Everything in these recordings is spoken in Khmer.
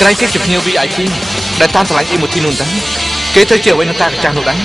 ក្រែងគេជាភ្ញៀវ VIP ដែលតាមឆ្លាញ់អ៊ីម៉ូធីនោះតាគេទៅជាអ្វីនឹងតាកចាស់នោះដែរ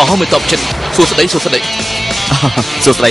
អូមិនតបចិត្តសួស្ដីសួស្ដី សួស្ដី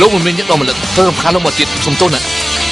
លោកមិនមានយកដល់មលឹកធ្វើរំខានលោកមកទៀតសុំទោសណា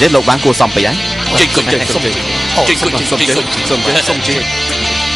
ទេលោកបានគួរសមពីហើយជិះគុជជិះគុជជិះគុជជិះគុជជិះគុជសុំជិះសុំជិះ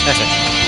ខ្ញុំ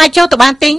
អាចចូលទៅបានទិញ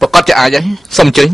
ប្រកាសជាអាចហើយសុំចេញ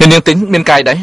នាងទិញមានកាយដែរ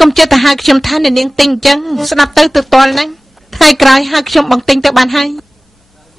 កុំចិត្តទៅហៅខ្ញុំថាអ្នកនាងទិញអញ្ចឹងស្ដាប់ទៅទៅតល់ហ្នឹងថ្ងៃក្រោយហៅខ្ញុំបងទិញទៅបានហើយ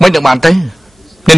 មិននឹងបានទេ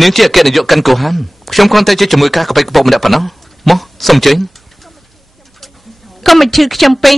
នាងជាអគ្គនាយកកិនកូហានខ្ញុំគ្រាន់តែជាជំនួយការកបិកកប៉ុកម្នាក់ប៉ុណ្ណោះមកសុំចេញកុំមកឈឺខ្ញុំពេក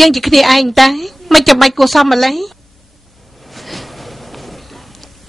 យើងជាគ្នាឯងតែមិនចាំបាច់គួរសមម្លេះ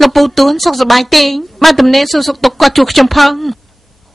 លោកពូទួនសុខសប្បាយទេបើតំណេសួរសុខទុក្ខគាត់ជួបខ្ញុំផង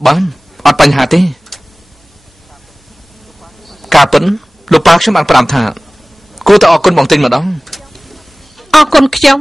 បានអត់បញ្ហាទេការពិនលោកប៉ាខ្ញុំបានប្រាប់ថាគួរតែអរគុណបងទិញម្ដងអរគុណខ្ញុំ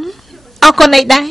អរគុណអីដែរ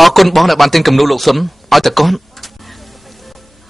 អរគុណបងដែលបានទិញគំនូរលោកសុនឲ្យតែគាត់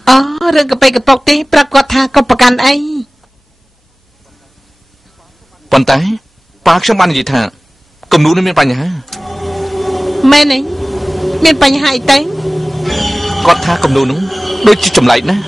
អូរឿងកប៉ិកកប៉ុកទេប្រាប់គាត់ថាកុំប្រកាន់អីប៉ុន្តែប៉ាខ្ញុំបាននិយាយថាគំនូរនេះមានបញ្ហា មែនទេមានបញ្ហាអីទេគាត់ថាគំនូរនោះដូចជាចម្លែកណាស់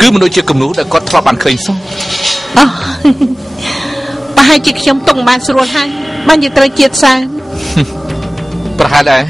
គឺមិនដូចជាគំនូរដែលគាត់ធ្លាប់បានឃើញសោះអូប្រហែលជាខ្ញុំទុកមិនបានស្រួលហើយបានជាត្រូវជាតិសានប្រហែលដែរ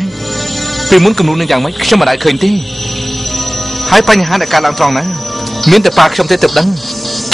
ពីមុនគំនូរនឹងយ៉ាងម៉េចខ្ញុំមិនដែលឃើញទេហើយបញ្ហាដែលកើតឡើងត្រង់ណាមានតែប៉ាខ្ញុំទេទើបដឹង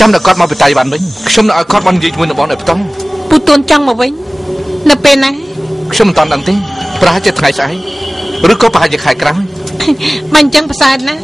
ចាំតែគាត់មកពីតៃវ៉ាន់វិញខ្ញុំនឹងឲ្យគាត់បាននិយាយជាមួយនឹងបងដោយផ្ទាល់ពូទួនចង់មកវិញនៅពេលណា ខ្ញុំមិនតាន់ដឹងទេប្រហែលជាថ្ងៃស្អែកឬក៏ប្រហែលជាខែក្រោយបើអញ្ចឹងប្រសើរណាស់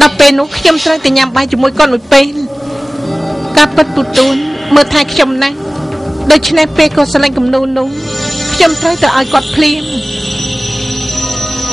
ដល់ពេលនោះខ្ញុំត្រូវតែញ៉ាំបាយជាមួយគាត់មួយពេលការពិតពូទួនមើលថែខ្ញុំណាស់ដូច្នេះពេលគាត់ស្រឡាញ់គំនូរនោះខ្ញុំត្រូវទៅឲ្យគាត់ភ្លាម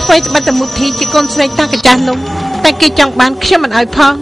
អ្វីត្បិតតែមុធីជាកូនស្រីតាកាចាស់នោះតែគេចង់បានខ្ញុំមិនឲ្យផង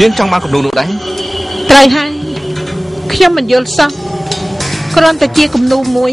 នាងចង់បានគំនូរនោះដែរត្រូវហើយខ្ញុំមិនយល់សោះ គ្រាន់តែជាគំនូរមួយ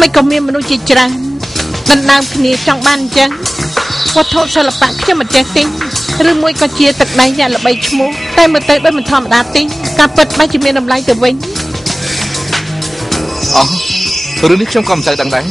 មិនក៏មានមនុស្សជាច្រើនដណ្ដើមគ្នាចង់បានអញ្ចឹងវត្ថុសិល្បៈខ្ញុំមិនចេះទិញឬមួយក៏ជាទឹកដៃអ្នកល្បីឈ្មោះតែមើលទៅដូចមិនធម្មតាទេការពិតបែរជាមានតម្លៃទៅវិញអោះរឿងនេះខ្ញុំក៏មិនសូវដឹងដែរ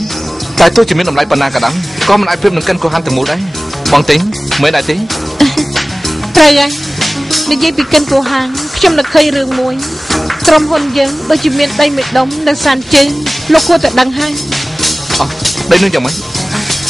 តែទោះជាមានតម្លៃប៉ុណ្ណាក៏ដោយក៏មិនអាចប្រៀបនឹងកិនកុហានទាំងមូលដែរបងទិញមែនដែរទេត្រូវហើយនិយាយពីកិនកូហាងខ្ញុំនឹកឃើញរឿងមួយ ក្រុមហ៊ុនយើងដូចជាមានដីមួយដុំនៅសានជើងលោកគួរតែដឹងហើយអោះដីនោះយ៉ាងម៉េច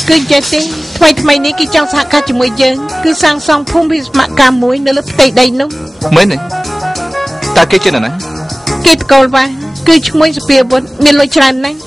គឺចេះទេថ្មីថ្មីនេះគេចង់សហការជាមួយយើង គឺសាងសង់ភូមិវិស្វកម្មមួយនៅលើផ្ទៃដីនោះមែនទេតើគេជានរណាគេតកូលវ៉ាគឺឈ្មោះសភាវុធមានលុយច្រើនណាស់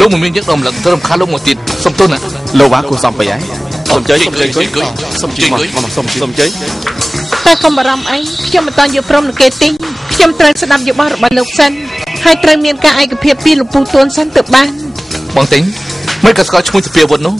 លោកមិនមានយកដំលឹកទៅរំខានលោកមកទៀតសុំទោសណាលោកបានគួរសមពីហើយសុំជិះសុំជិះគុយសុំជិះមកមកសុំសុំជិះ តែកុំបារម្ភអីខ្ញុំមិនតន់យកព្រមនឹងគេទេខ្ញុំត្រូវស្ដាប់យោបល់របស់លោកសិនហើយត្រូវមានការឯកភាពពីលោកពូទួនសិនទើបបានបងទិញមិនក៏ស្គាល់ឈ្មោះសភាវុធនោះ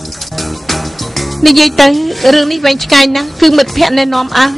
និយាយទៅរឿងនេះវែងឆ្ងាយណាស់គឺមិត្តភ័ក្តិណែនាំឲ្យ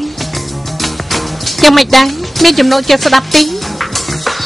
យ៉ាងម៉េចដែរមានចំណូលចិត្តស្ដាប់ទេ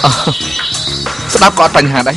អោះស្ដាប់ក៏អត់បញ្ហាដែរ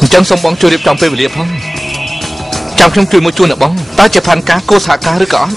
អញ្ចឹងសូមបងជួយរៀបចំពេលវេលាផងចាំខ្ញុំជួយមួយជួនណាបងតើជាផានការគោលសហការឬក៏អត់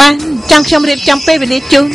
បាន ចង់ខ្ញុំរៀបចំពេលវេលាជូន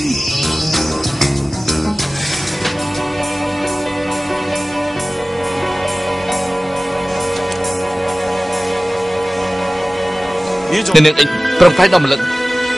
នាងនាងអីប្រំប្រែងដល់ម្លឹក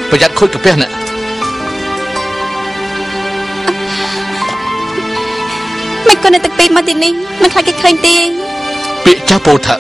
ប្រយ័ត្នខូចកាពះណាមិនក៏នៅទឹកពីមកទីនេះមិនខ្លាចគេឃើញទេពាក្យចាស់ពោលថា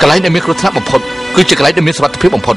កន្លែងដែលមានគ្រោះថ្នាក់បំផុតគឺជាកន្លែងដែលមានសុវត្ថិភាពបំផុត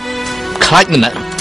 ខ្លាចណាស់ណា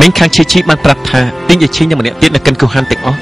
មីងខាងឈីឈីបានប្រាប់ថាទិញយាយឈីនិងម្នាក់ទៀតនៅកិនកូហានទាំងអស់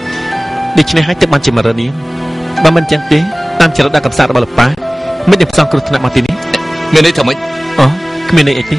ដូច្នេះហើយទើបបានជាមរនាមបើមិនចឹងទេតាមចរិតដល់កំសាន្តរបស់លោកប៉ាមិនได้ផ្សំគ្រោះថ្នាក់មកទីនេះមានន័យថាម៉េចអូគ្មានន័យអីទេ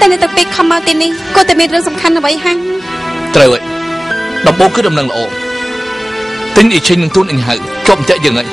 តែនៅតែពេលខំមកទីនេះក៏តែមានរឿងសំខាន់អ្វីហើយត្រូវហើយដំបូងគឺដំណឹងល្អទិញអ៊ីឆេងនឹងទូនអញហៅជាប់អន្ទាក់យើងហើយ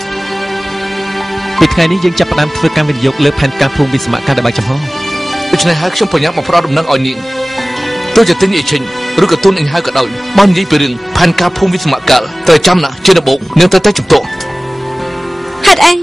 ពីថ្ងៃនេះយើងចាប់ផ្ដើមធ្វើការវិនិយោគលើផែនការភូមិវិស្វកម្មការដែលបាយចំហដូច្នេះហើយខ្ញុំប្រញាប់មកផ្ដល់ដំណឹងឲ្យនាង ទោះជាទិញអ៊ីឆេងឬក៏ទូនអញហៅក៏ដោយបើនិយាយពីរឿងផែនការភូមិវិស្វកម្មត្រូវចាំណាជាដំបូងនាងត្រូវតែជំទក់ហេតុអី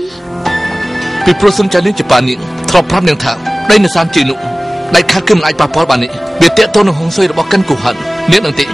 ពីព្រោះសុនចានាងជាប៉ានាងធ្លាប់ប្រាប់នាងថាដីនៅសានជីនុដៃខាត់គឺមិនអាចប៉ះពាល់បាននេះវាតាក់ទងនឹងហុងស៊ុយរបស់កិនគូហាន់នាងនឹងទេ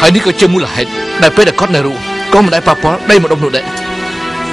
ហើយនេះក៏ជាមូលហេតុដែលពេលដែលគាត់នៅរស់ក៏មិនដែលប៉ះពាល់ដីម្ដុំនោះដែរ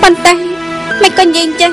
ប៉ុន្តែមិនក៏និយាយអញ្ចឹង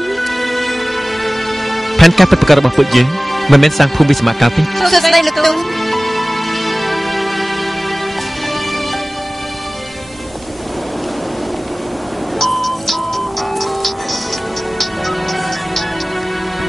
ផែនការពិតប្រាកដរបស់ពួកយើង មិនមែនសាងភូមិវិស្វកម្មទេសួស្ដីលោកទូន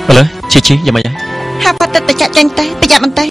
ឥឡូវជីជីយ៉ាងម៉េចហើយហាប់ផាត់ទឹកទៅចាក់ចេញតែប្រយ័ត្នបន្តិច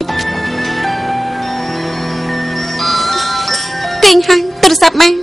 គេងហើយទូរស័ព្ទមក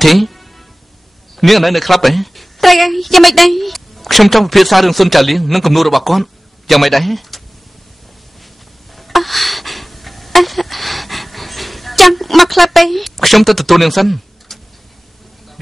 មួយធីនាងនៅនៅក្លាប់ហ៎ត្រូវហើយយ៉ាងម៉េចដែរខ្ញុំចង់ពិភាក្សារឿងសុនចាលៀងនិងគំនូររបស់គាត់យ៉ាងម៉េចដែរចង់មកក្លាប់ទេខ្ញុំទៅទទួលនាងសិន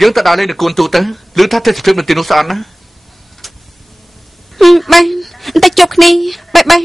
យើងទៅដើរលេងនៅគួនទូទៅឬថាទេសភាពនៅទីនោះស្អាតណាស់ហឹមបានបន្តិចជួបគ្នាបាយបាយ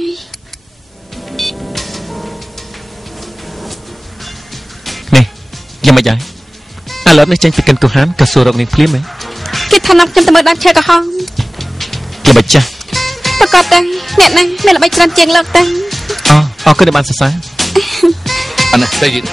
នេះយ៉ាងម៉េចហើយ ឥឡូវនេះចេញពីកិនគូហានក៏សួររកនាងភ្លាមហ៎គេថានាំខ្ញុំទៅមើលដើមឈើក្រហមល្បិចចាស់ប្រកបតែអ្នកណាមានល្បិចច្រើនជាងលោកតាអូអរគុណដែលបានសរសើរអានេះតែយើង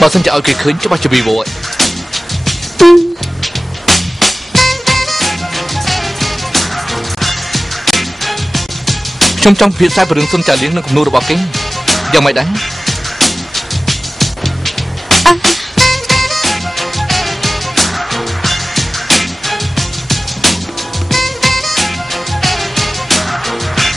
បើសិនជាឲ្យគេឃើញច្បាស់ជាវីវហើយហឹមខ្ញុំចង់ពិភាក្សាពីរឿងសុនចាលៀងនិងគំនូររបស់គេយ៉ាងម៉េចដែរ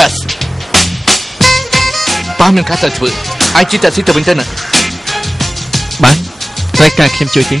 កាសប៉ាមានការត្រូវធ្វើអាចជិះតាក់ស៊ីទៅវិញទៅណាបានត្រូវការខ្ញុំជួយទេ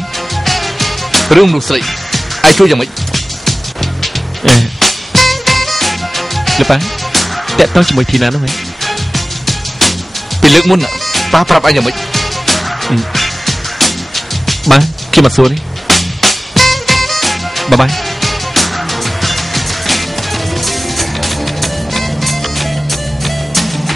រឿងមនុស្សស្រីអាចជួយយ៉ាងម៉េចអឺលោកប៉ាតាក់តងជាមួយធីណានោះហ៎ពីលើកមុនណាប៉ាប្រាប់អញយ៉ាងម៉េចបានខ្ញុំអត់សួរទេបាយបាយ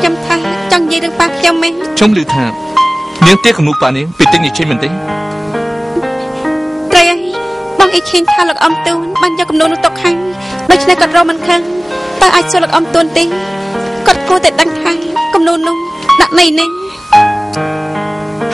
ខ្ញុំថាចង់និយាយរឿងប៉ាខ្ញុំមែនខ្ញុំឮថានាងទាគំនូរប៉ានាងពីទិញនេះចេញមែនទេត្រូវហើយបងអ៊ីឈីនថាលោកអំទូនបានយកគំនូរនោះទុកហើយដូច្នេះគាត់រកមិនឃើញតើអាចសួរលោកអំទូនទេគាត់គួរតែដឹងថាគំនូរនោះដាក់នៃនេះ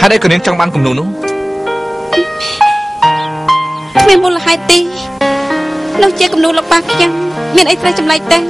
ហេតុអីក៏នាងចង់បានគំនូរនោះគ្មានមូលហេតុទេនោះជាគំនូរលោកប៉ាខ្ញុំមានអីត្រូវចម្លែកទេ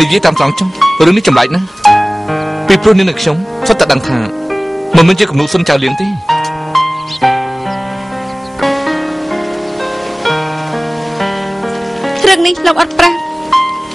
និយាយតាមត្រង់ចុងរឿងនេះចម្លែកណាស់ពីព្រោះនាងនិងខ្ញុំសុទ្ធតែដឹងថាមិនមែនជាគំនូរសុនចៅលៀងទេរឿងនេះលោកអត់ប្រាប់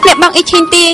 អ្នកបងអ៊ីឈីនទេ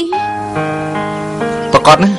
ប្រកបណា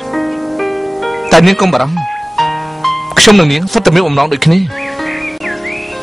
តែនាងកុំបារម្ភខ្ញុំនិងនាងសុទ្ធតែមានបំណងដូចគ្នា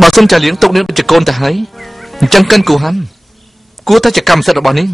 បើសុនចៅលៀងទុកនាងដូចជាកូនទៅហើយអញ្ចឹងកិនគូហាន់គួរតែជាកម្មសិទ្ធិរបស់នាង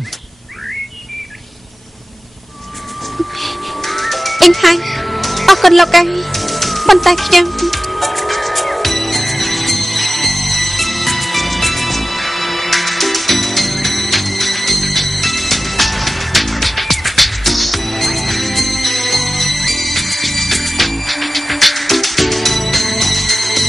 អ៊ីងហើយអរគុណលោកអើយប៉ុន្តែខ្ញុំ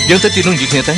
យើងទៅទីនោះនិយាយគ្នាទៅ